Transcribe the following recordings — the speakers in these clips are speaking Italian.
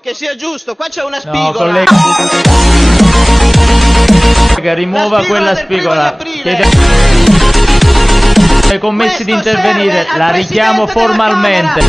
Che sia giusto, qua c'è una No, spigola. collega. Collega, rimuova quella spigola. Chiede commessi di intervenire. La richiamo formalmente.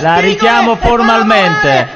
La richiamo formalmente.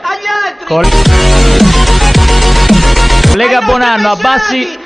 Collega Bonanno, abbassi.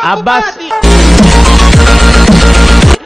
Abbassi.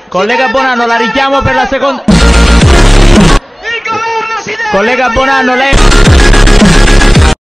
Collega Bonanno, la richiamo per la seconda. Colega Bonano, le...